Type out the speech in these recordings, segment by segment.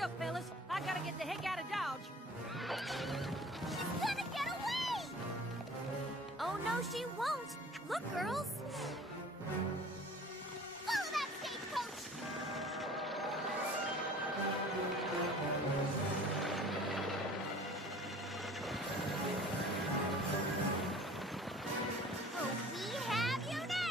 Hurry up, fellas. I gotta get the heck out of Dodge. She's gonna get away! Oh, no, she won't. Look, girls.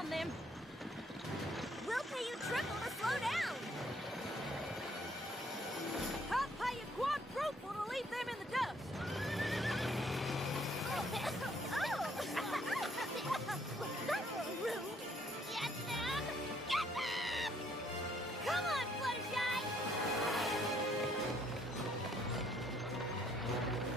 Outrun them.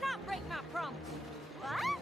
Did not break my promise. What?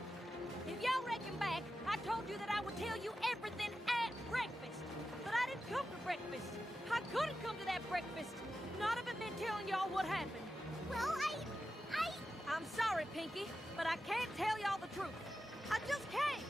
If y'all reckon back, I told you that I would tell you everything at breakfast. But I didn't come to breakfast. I couldn't come to that breakfast. Not if it meant telling y'all what happened. Well, I... I... I'm sorry, Pinkie, but I can't tell y'all the truth. I just can't.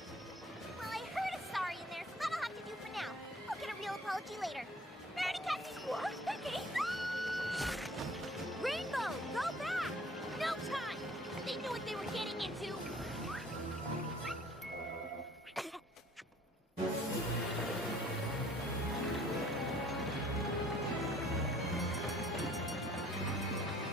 Well, I heard a sorry in there, so that'll have to do for now. I'll get a real apology later. Verity Catchy Squash, Pinkie! They were getting into.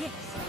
Yes.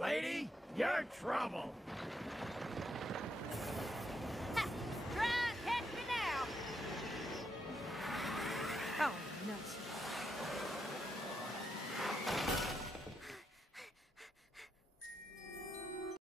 Lady, you're trouble.